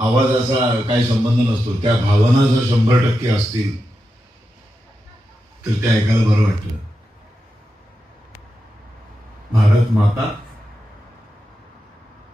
आवाजाचा काही संबंध नसतो. त्या भावना जर शंभर टक्के असतील तर ते ऐकायला बरं वाटतं. भारत माता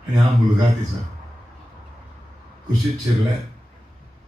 आणि हा मुलगा तिचा. कुशीत शिरलाय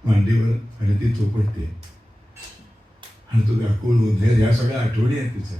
मांडीवर आणि ती चोपटते आणि तो व्याकुळ होऊन हे या सगळ्या आठवणी आहेत तिच्या.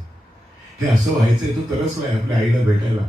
हे असं व्हायचंय तो तरसलाय आपल्या आईला भेटायला.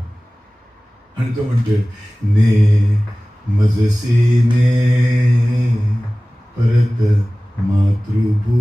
आणि तो म्हणतोय ने मज सीने परत मातृभूमीला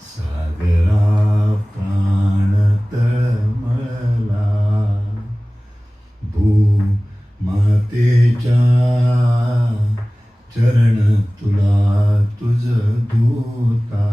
सागरा प्राण तळमळला. भू मातेच्या चरण तुला तुझ दूता.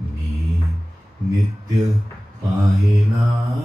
मी नित्य पाहिला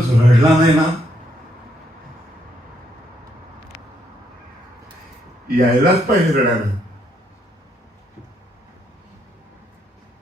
दिवस रडला नाही ना? यायलाच पाहिजे रडायला.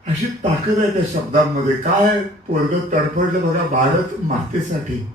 अशी ताकद आहे त्या शब्दांमध्ये. काय पोरग तडफडलं बघा भारत मातेसाठी.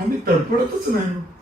आम्ही तडफडतच नाही.